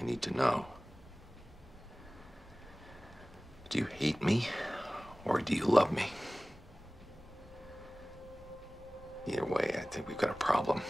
I need to know. Do you hate me or do you love me? Either way, I think we've got a problem.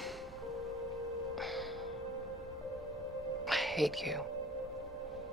I hate you.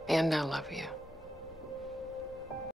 And I love you.